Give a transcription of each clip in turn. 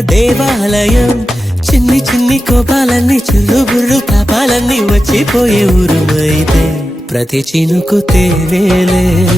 దేవాలయం. చిన్ని చిన్ని కోపాలన్నీ చిల్లుబుర్రు తాపాలన్నీ వచ్చిపోయే ఊరుమైతే. ప్రతి చినుకు తేనేలే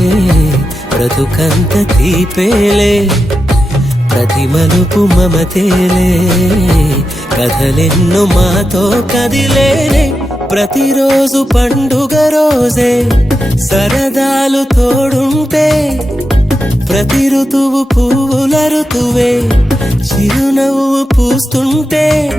బ్రతుకంత తీపేలే. ప్రతి మలుపు మమతేలే కథలెన్నో మాతో కదిలేనే. ప్రతిరోజు పండుగ రోజే సరదాలు తోడుంటే ప్రతి ఋతువు పువ్వుల ఋతువే. చిరునవ్వు పూస్తుంటే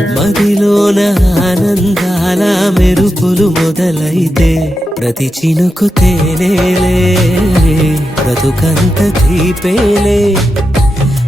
మదిలోన ఆనందాల మెరుపులు మొదలైతే. ప్రతి చినుకు తేనేలే బ్రతుకంత తీపేలే.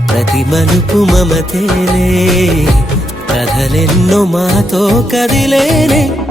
ప్రతి మలుపు మమతేలే కథలెన్నో మాతో కదిలేనే